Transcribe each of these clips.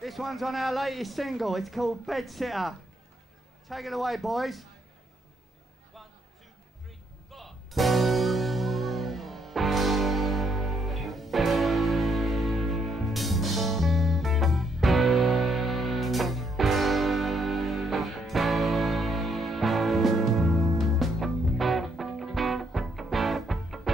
This one's on our latest single. It's called Bedsitter. Take it away, boys.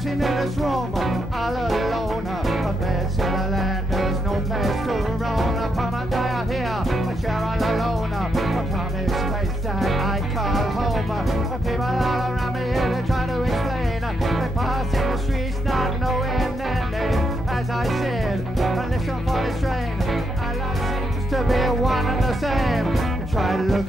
Sitting in this room, all alone. A bed sitter land, there's no place to roam. Upon a day out here, I share all alone. Upon this place that I call home. The People all around me here, they try to explain. They pass in the streets, not knowing their name. As I said, I listen for this train. Our life seems to be one and the same. You try to look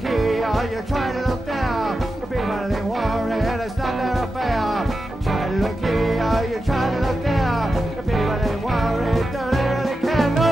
here, you try to look there. People they worry, it's not their affair. Try to look here, you try to look there. The people they worry, do they really care? No.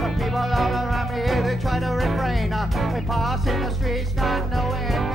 But people all around me, they try to refrain. They pass in the streets, not knowing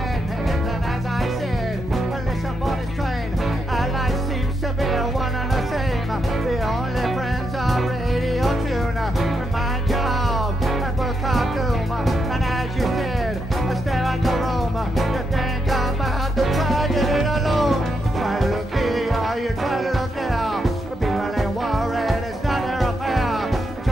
这可怎么办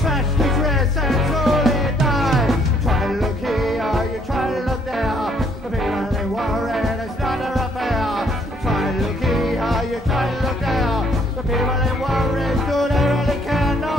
trash and slowly. Try to look here, you try to look there. The people worried, it's not their affair. Try to look here, you try to look there. The people worried, do they really care? No.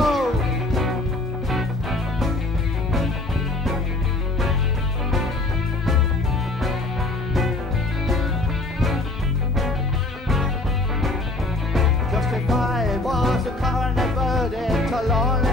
Justified was a current verdict.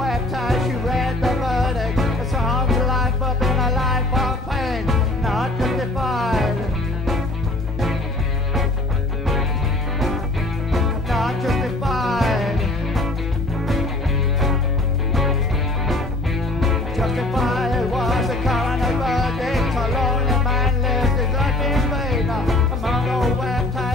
clap time.